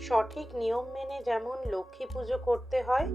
সঠিক নিয়ম মেনে যেমন লক্ষ্মী পুজো করতে হয়,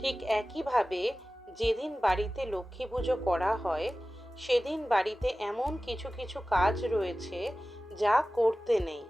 ঠিক একইভাবে যেদিন বাড়িতে লক্ষ্মী পুজো করা হয়, সেদিন বাড়িতে এমন কিছু কিছু কাজ রয়েছে যা করতে নেই।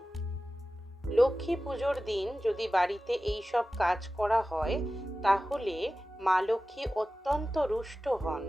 লক্ষ্মী পুজোর দিন যদি বাড়িতে এই সব কাজ করা হয়, তাহলে মা লক্ষ্মী অত্যন্ত রুষ্ট হন।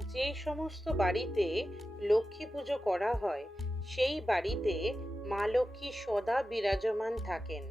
যে সমস্ত বাড়িতে লক্ষ্মী পুজো করা হয়, সেই বাড়িতে মা লক্ষ্মী সদা বিরাজমান থাকেন।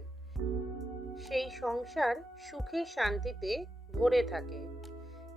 সেই সংসার সুখে শান্তিতে ভরে থাকে।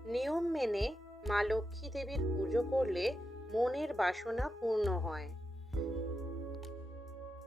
নিয়ম মেনে মা লক্ষ্মী দেবীর পুজো করলে মনের বাসনা পূর্ণ হয়।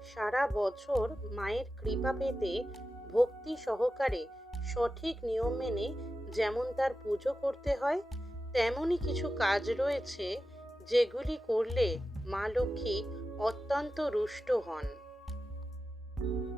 সারা বছর মায়ের কৃপা পেতে ভক্তি সহকারে সঠিক নিয়ম মেনে যেমন তার পুজো করতে হয়, তেমনই কিছু কাজ রয়েছে যেগুলি করলে মা লক্ষ্মী অত্যন্ত রুষ্ট হন।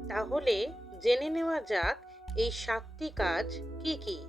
তাহলে জেনে নেওয়া যাক এই সাতটি কাজ কি কি?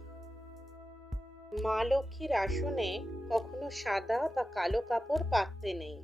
মা লক্ষ্মীর আসনে কখনো সাদা বা কালো কাপড় পাততে নেই।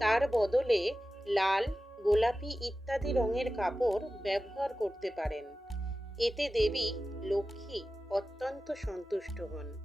তার বদলে লাল, গোলাপি ইত্যাদি রঙের কাপড় ব্যবহার করতে পারেন। এতে দেবী লক্ষ্মী অত্যন্ত সন্তুষ্ট হন।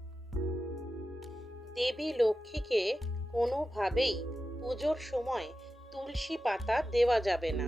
দেবী লক্ষ্মীকে কোনোভাবেই পুজোর সময় তুলসী পাতা দেওয়া যাবে না।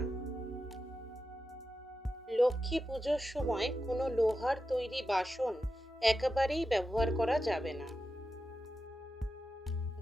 লক্ষ্মী পুজোর সময় কোনো লোহার তৈরি বাসন একেবারেই ব্যবহার করা যাবে না।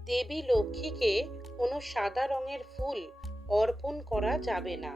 দেবী লক্ষ্মীকে কোনো সাদা রঙের ফুল অর্পণ করা যাবে না।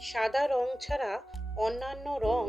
সাদা রং ছাড়া অন্যান্য রং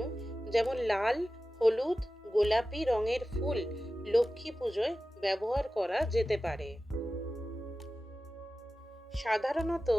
যেমন লাল, হলুদ, গোলাপি রঙের ফুল লক্ষ্মী পুজোয় ব্যবহার করা যেতে পারে। সাধারণত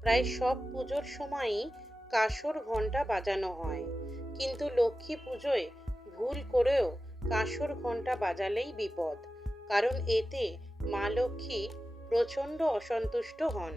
প্রায় সব পুজোর সময়ই কাঁসর ঘণ্টা বাজানো হয়। কিন্তু লক্ষ্মী পুজোয় ভুল করেও কাঁসর ঘণ্টা বাজালেই বিপদ, কারণ এতে মা লক্ষ্মী প্রচণ্ড অসন্তুষ্ট হন।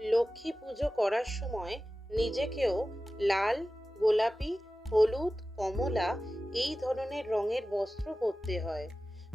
লক্ষ্মী পুজো করার সময় নিজেকেও লাল, গোলাপি, হলুদ, কমলা এই ধরনের রঙের বস্ত্র পরতে হয়।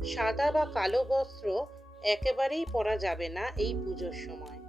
সাদা বা কালো বস্ত্র একেবারেই পরা যাবে না এই পুজোর সময়।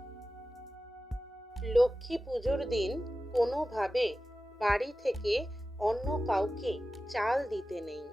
লক্ষ্মী পুজোর দিন কোনোভাবে বাড়ি থেকে অন্য কাউকে চাল দিতে নেই।